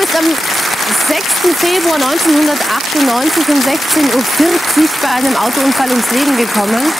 bist am 6. Februar 1998 um 16.40 Uhr bei einem Autounfall ums Leben gekommen.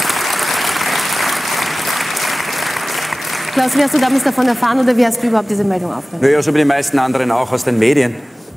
Klaus, wie hast du damals davon erfahren oder wie hast du überhaupt diese Meldung aufgenommen? Naja, so wie die meisten anderen auch aus den Medien.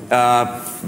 Äh,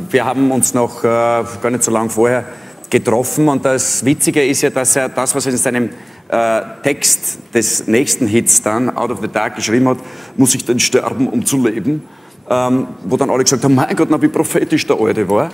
wir haben uns noch äh, gar nicht so lange vorher getroffen und das Witzige ist ja, dass er das, was er in seinem äh, Text des nächsten Hits dann, Out of the Dark, geschrieben hat, muss ich denn sterben, um zu leben, ähm, wo dann alle gesagt haben, mein Gott, na, wie prophetisch der Alte war.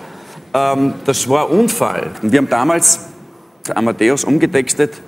Ähm, das war ein Unfall. Und wir haben damals Amadeus umgetextet,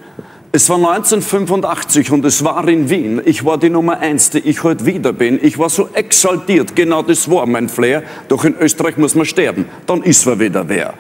es war 1985 und es war in Wien. Ich war die Nummer eins, die ich heute wieder bin. Ich war so exaltiert, genau das war mein Flair. Doch in Österreich muss man sterben, dann ist man wieder wer.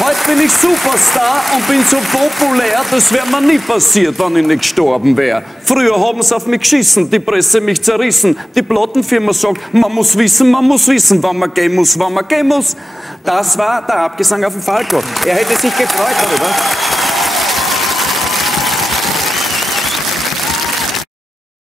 Heute bin ich Superstar und bin so populär, das wäre mir nie passiert, wenn ich nicht gestorben wäre. Früher haben sie auf mich geschissen, die Presse mich zerrissen. Die Plattenfirma sagt, man muss wissen, man muss wissen, wann man gehen muss, wann man gehen muss. Das war der Abgesang auf dem Falco. Er hätte sich gefreut darüber.